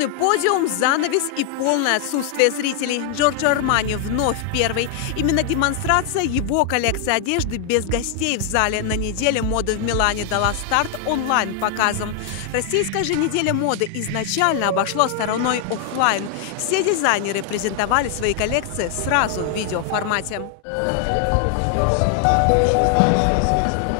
Полный подиум, занавес и полное отсутствие зрителей. Джорджо Армани вновь первый. Именно демонстрация его коллекции одежды без гостей в зале на неделе моды в Милане дала старт онлайн-показам. Российская же неделя моды изначально обошло стороной офлайн. Все дизайнеры презентовали свои коллекции сразу в видеоформате.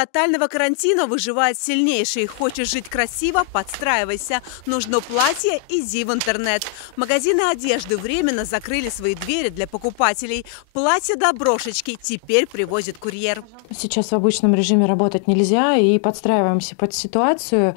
Тотального карантина выживает сильнейший. Хочешь жить красиво – подстраивайся. Нужно платье – иди в интернет. Магазины одежды временно закрыли свои двери для покупателей. Платье до брошечки теперь привозит курьер. Сейчас в обычном режиме работать нельзя и подстраиваемся под ситуацию.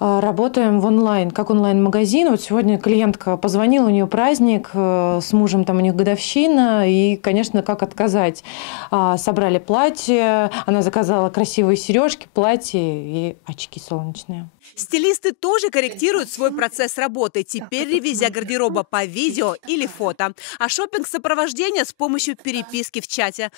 А, работаем в онлайн, как онлайн-магазин. Вот сегодня клиентка позвонила, у нее праздник, э, с мужем там у них годовщина, и, конечно, как отказать. А, собрали платье, она заказала красивые сережки, платье и очки солнечные. Стилисты тоже корректируют свой процесс работы. Теперь ревизия гардероба по видео или фото. А шопинг сопровождения с помощью переписки в чате.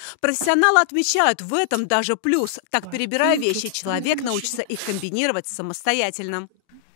Профессионалы отмечают в этом даже плюс. Так, перебирая вещи, человек научится их комбинировать самостоятельно.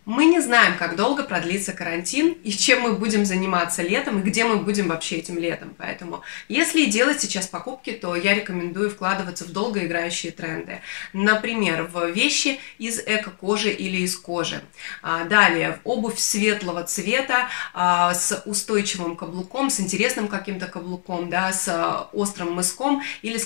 Мы не знаем, как долго продлится карантин и чем мы будем заниматься летом и где мы будем вообще этим летом. Поэтому, если делать сейчас покупки, то я рекомендую вкладываться в долгоиграющие тренды. Например, в вещи из эко-кожи или из кожи. А, далее, в обувь светлого цвета а, с устойчивым каблуком, с интересным каким-то каблуком, да, с острым мыском или с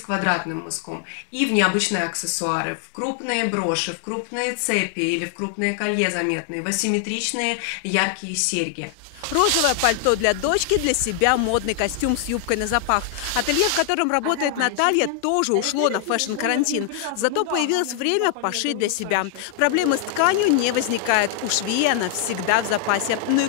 квадратным мыском. И в необычные аксессуары, в крупные броши, в крупные цепи или в крупные колье заметные разноцветные, в асимметричные яркие серьги. Розовое пальто для дочки, для себя модный костюм с юбкой на запах. Ателье, в котором работает Наталья, тоже ушло на fashion -карантин. Зато появилось время пошить для себя. Проблемы с тканью не возникает. У швеи она всегда в запасе. Ну и,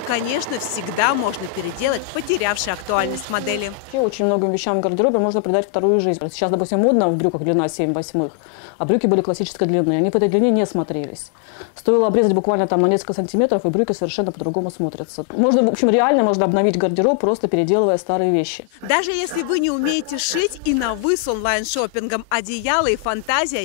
конечно, всегда можно переделать потерявшие актуальность модели. Очень многим вещам в гардеробе можно придать вторую жизнь. Сейчас, допустим, модно в брюках длина 7 восьмых, а брюки были классической длины. Они по этой длине не смотрелись. Стоило обрезать буквально там на несколько сантиметров, и брюки совершенно по-другому смотрятся. Можно, в общем, реально можно обновить гардероб, просто переделывая старые вещи. Даже если вы не умеете шить и на вы с онлайн-шоппингом, одеяло и фантазия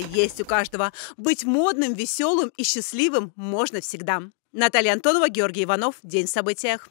есть у каждого. Быть модным, веселым и счастливым можно всегда. Наталья Антонова, Георгий Иванов. День в событиях.